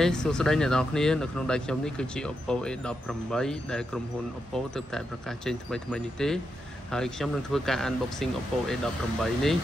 េសួស្តីអ្នកនរគ្នានៅក្នុងដៃខ្ញុំនេះគឺជា Oppo A18 ដែលក្រុមហ៊ុន Oppo ទើបតែប្រកាសចេញថ្មីថ្មីនេះទេហើយខ្ញុំនឹងធ្វើការ unboxing Oppo A18 នេះ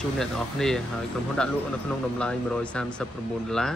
ជូនអ្នកនរគ្នាហើយក្រុមហ៊ុនដាក់លក់នៅក្នុងតម្លៃ139ដុល្លារ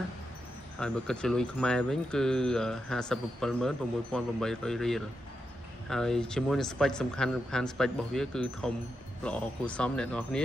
ហើយបើគិតជាលុយខ្មែរវិញគឺ576,800រៀលហើយជាមួយនឹង spec សំខាន់សំខាន់ spec របស់វាគឺធំល្អគួរសមអ្នកនរគ្នា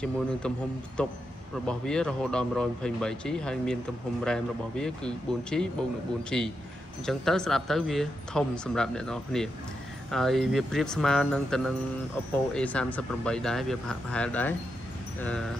ជាមួយនឹងទំហំផ្ទុក របស់វារហូតដល់ 128G ហើយមានទំហំ RAM របស់វាគឺ 4G បូកនឹង 4G អញ្ចឹងទៅស្ដាប់ទៅវាធំសម្រាប់អ្នកនរគ្នាហើយវាប្រៀបស្មើនឹងទៅនឹង Oppo A38 ដែរវាប្រហាក់ប្រហែលដែរ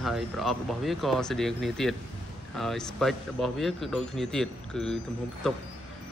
ហើយប្រអប់របស់វាក៏ស្រដៀងគ្នាទៀតហើយ spec របស់វាគឺដូចគ្នាទៀតគឺទំហំផ្ទុក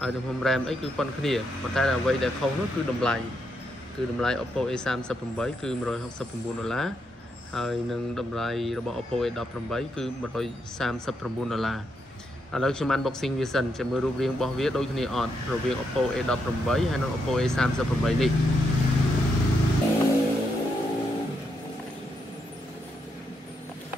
ហើយទំហំ RAM អីគឺប៉ុនគ្នាប៉ុន្តែអ្វីដែលខុសនោះគឺតម្លៃគឺតម្លៃ Oppo A38 គឺ169ដុល្លារ ហើយនឹងតម្លៃរបស់ Oppo A18 គឺ139ដុល្លារឥឡូវខ្ញុំ unboxing វាសិនចាំមើលរូបរាងរបស់វាដូចគ្នាអត់រវាង Oppo A18 ហើយនិង Oppo A38 នេះ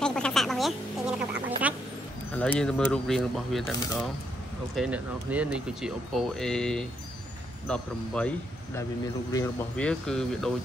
OK ចំពោះខាងសាករបស់វាគឺមាននៅក្នុងប្រអប់របស់វាស្រាប់ ឥឡូវយើងទៅមើលរូបរាងរបស់វាតែម្ដង OK អ្នកនរគ្នានេះគឺជា Oppo A 18ដែលវាមានរូបរាងរបស់វាគឺវាដូច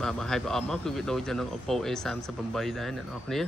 បាទបើឲ្យប្រៀបមកគឺវាដូចទៅនឹង Oppo A 38ដែរអ្នកនរគ្នា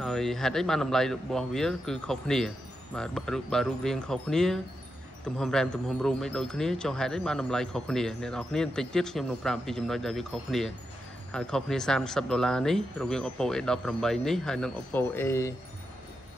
ហើយហេតុអីបានតម្លៃរបស់វាគឺខុសគ្នាបាទបើរូបរាងខុសគ្នាទំហំ RAM ទំហំ ROM អីដូចគ្នាចុះហេតុអីបានតម្លៃខុសគ្នាអ្នកនរគ្នាបន្តិចទៀតខ្ញុំនឹងប្រាប់ពីចំណុចដែលវាខុសគ្នាហើយខុសគ្នា30ដុល្លារនេះរវាង Oppo A18 នេះហើយនិង Oppo A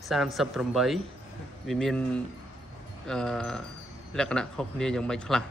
38វាមានអឺលក្ខណៈខុសគ្នាយ៉ាងម៉េចខ្លះ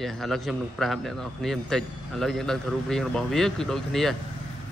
យ៉ាឥឡូវខ្ញុំនឹងប្រាប់អ្នកនរគ្នាបន្តិចឥឡូវយើងដឹងថារូបរាងរបស់វាគឺដូចគ្នា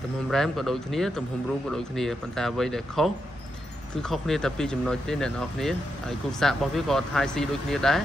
ទំហំ RAM ក៏ដូចគ្នាទំហំ ROM ក៏ដូចគ្នាប៉ុន្តែអ្វីដែលខុសគឺខុសគ្នាតែពីរចំណុចទេអ្នកនរគ្នាហើយគូសាករបស់វាក៏ Type C ដូចគ្នាដែរ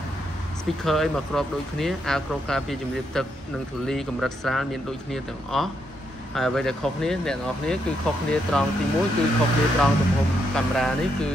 speaker អីមកគ្របដូចគ្នាអាវគ្របការពារជំរាបទឹកនិងធូលីកម្រិតស្រាលមានដូចគ្នាទាំងអស់ ហើយអ្វីដែលខុសគ្នាអ្នកនរគ្នាគឺខុសគ្នាត្រង់ទី1គឺខុសគ្នាត្រង់ទំហំកាមេរ៉ានេះគឺ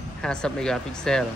50 megapixel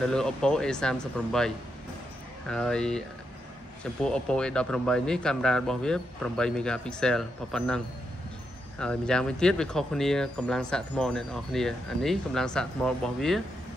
នៅលើ Oppo A38 ហើយចំពោះ Oppo A18 នេះកាមេរ៉ារបស់វា8 megapixel ប៉ុណ្ណឹងហើយម្យ៉ាងវិញទៀតវាខុសគ្នាកម្លាំងសាកថ្មអ្នកនរគ្នាអានេះកម្លាំងសាកថ្មរបស់វា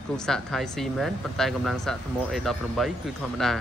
គឺសាក Thai C មែនប៉ុន្តែកម្លាំងសាកថ្ម A18 គឺធម្មតា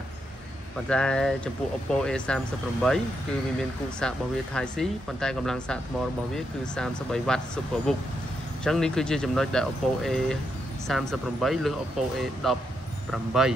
ប៉ុន្តែចំពោះ Oppo A38 គឺវាមានគូសាករបស់វា Thai C ប៉ុន្តែកម្លាំងសាកថ្មរបស់វាគឺ 33W SuperVOOC អញ្ចឹងនេះគឺជាចំណុចដែល Oppo A38 លើ Oppo A18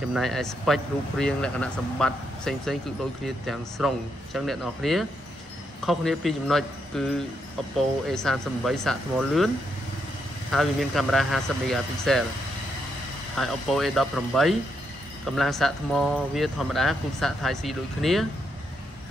ចំណែកឯ spec រូបរាងលក្ខណៈសម្បត្តិផ្សេងផ្សេងគឺដូចគ្នាទាំងស្រុងអញ្ចឹងអ្នកនរគ្នាខុសគ្នាពីចំណុចគឺ Oppo A38 សាកថ្មលឿនហើយវាមានកាមេរ៉ា 50 megapixel ហើយ Oppo A18 កម្លាំងសាកថ្មវាធម្មតាគូសាក Type C ដូចគ្នា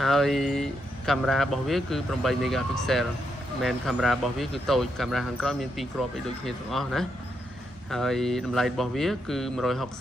ហើយកាមេរ៉ារបស់វា គឺ8 megapixel មែនកាមេរ៉ារបស់វាគឺតូចកាមេរ៉ាខាងក្រោយមាន2គ្រាប់អីដូចគ្នាទាំងអស់ណាហើយតម្លៃរបស់វា គឺ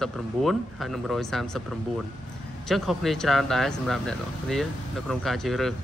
169ហើយនិង139អញ្ចឹងខុសគ្នាច្រើនដែរសម្រាប់អ្នកនរគ្នានៅក្នុងការជ្រើសរើស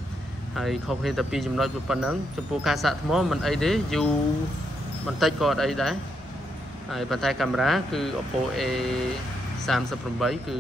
ហើយខុសគ្នាតែពីរចំណុចប៉ុណ្ណឹងចំពោះការសាកថ្មមិនអីទេយូរបន្តិចក៏អត់អីដែរហើយប៉ុន្តែកាមេរ៉ាគឺ Oppo A 38គឺ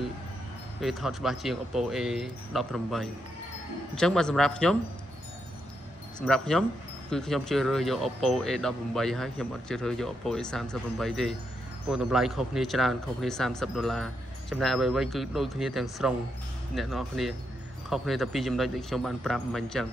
វាថតច្បាស់ជាង Oppo A18 អញ្ចឹងបើសម្រាប់ខ្ញុំសម្រាប់ខ្ញុំគឺខ្ញុំជឿរើសយក Oppo A18 ហើយខ្ញុំអត់ជឿរើសយក Oppo A38 ទេព្រោះតម្លៃខុសគ្នាច្រើនខុសគ្នា30ដុល្លារចំណែកអ្វីៗគឺដូចគ្នាទាំងស្រុងអ្នកនរគ្នាខុសគ្នាតែពីចំណុចដូចខ្ញុំបានប្រាប់មិញអញ្ចឹង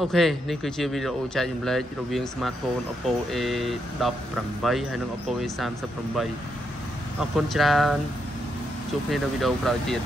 អូខេនេះគឺជាវីដេអូចែករំលែករវាង smartphone Oppo A18 ហើយនិង Oppo A38 អរគុណច្រើន ជួបគ្នានៅវីដេអូក្រោយទៀត